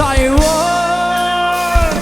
ใจวอน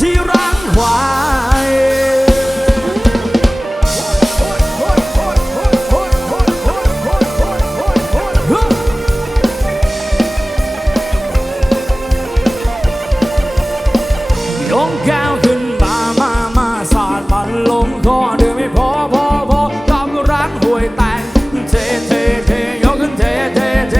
ที่รังหวา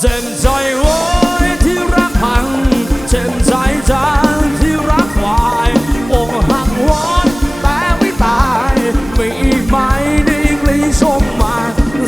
เจ็บใจโว้ยที่รักพัง เจ็บใจจังที่รักวายอกหักวอนแต่ไม่ตายมีกไหมกรีชมมา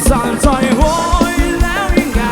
สั่นใจโว้ยแล้วยังไง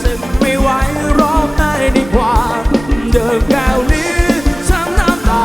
เจ็บไม่ไหวรองไห้ดีกว่าเดิมแก้วนี้ฉัน้ำตา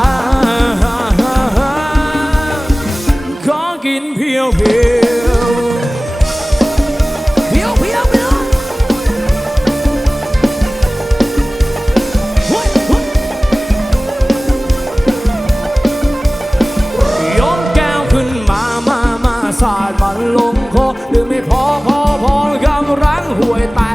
ขอกินเพียวเพียว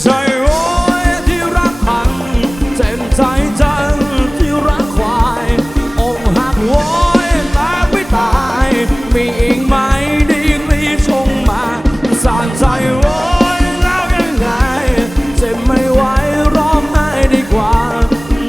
ใจโอ้ที่รักพังเต็บใจจังที่รักควองหักโอ้ยตาไม่ตาย มีอีไหมดีกรีชงมาสานใจโอ้แล้วยังไงเจ็บไม่ไหวร้องไห้ดีกว่า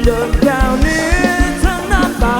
เดินแก้วนี้ทั้งน้ำตา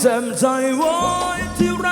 เจ็บใจโอ้ยที่รัก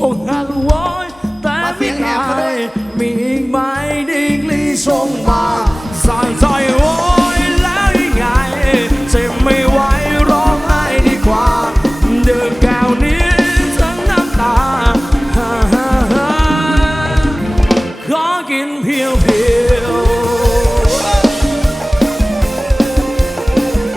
หกห้าลกวอยแต่ไม่ตายมีอีกไหมดีกรีส่งมาสายใจ